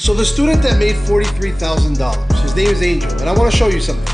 So the student that made $43,000, his name is Angel, and I want to show you something.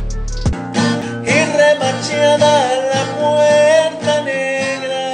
y remachada la puerta negra.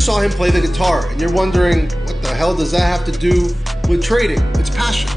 Saw him play the guitar, and you're wondering, what the hell does that have to do with trading? It's passion.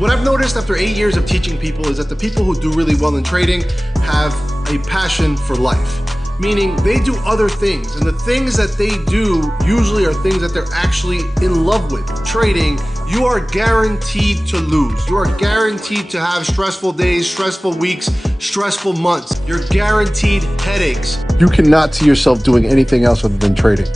What I've noticed after eight years of teaching people is that the people who do really well in trading have a passion for life. Meaning they do other things, and the things that they do usually are things that they're actually in love with. Trading, you are guaranteed to lose. You are guaranteed to have stressful days, stressful weeks, stressful months. You're guaranteed headaches. You cannot see yourself doing anything else other than trading.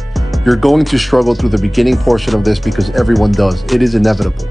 You're going to struggle through the beginning portion of this because everyone does. It is inevitable.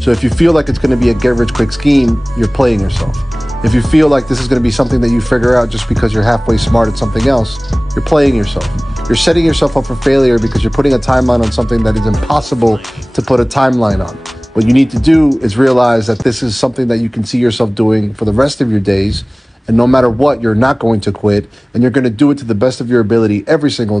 So if you feel like it's going to be a get rich quick scheme, you're playing yourself. If you feel like this is going to be something that you figure out just because you're halfway smart at something else, you're playing yourself. You're setting yourself up for failure because you're putting a timeline on something that is impossible to put a timeline on. What you need to do is realize that this is something that you can see yourself doing for the rest of your days. And no matter what, you're not going to quit and you're going to do it to the best of your ability every single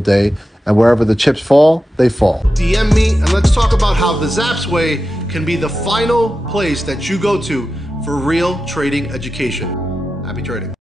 day. And wherever the chips fall, they fall. DM me and let's talk about how the Zapz Way can be the final place that you go to for real trading education. Happy trading.